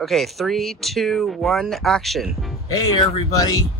Okay, three, two, one, action. Hey everybody,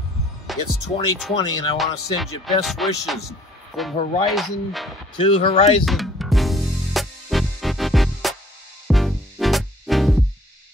it's 2020 and I want to send you best wishes from horizon to horizon.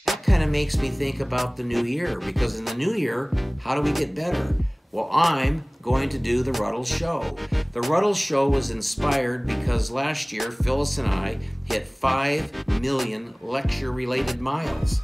That kind of makes me think about the new year because in the new year, how do we get better? Well, I'm going to do the Ruddle Show. The Ruddle Show was inspired because last year Phyllis and I hit 5 million lecture related miles.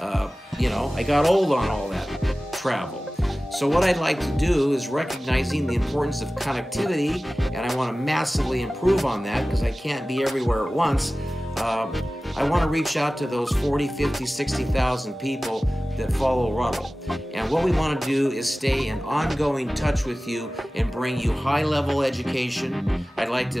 Uh, you know, I got old on all that travel. So, what I'd like to do is recognizing the importance of connectivity, and I want to massively improve on that because I can't be everywhere at once. Uh, I want to reach out to those 40, 50, 60,000 people that follow Ruddle. And what we want to do is stay in ongoing touch with you and bring you high level education. I'd like to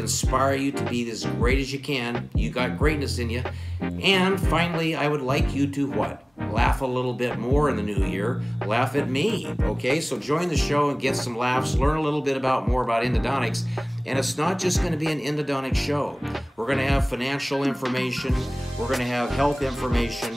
inspire you to be as great as you can. You got greatness in you. And finally, I would like you to what? Laugh a little bit more in the new year. Laugh at me. Okay, so join the show and get some laughs. Learn a little bit about more about endodontics. And it's not just going to be an endodontic show. We're going to have financial information. We're going to have health information.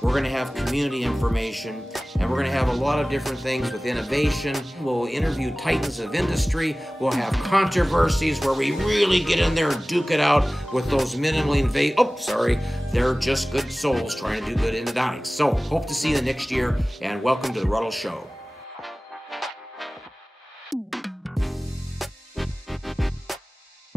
We're going to have community information, and we're going to have a lot of different things with innovation. We'll interview titans of industry. We'll have controversies where we really get in there and duke it out with those minimally invasive. Oh, sorry. They're just good souls trying to do good endodontics. So, hope to see you next year, and welcome to the Ruddle Show.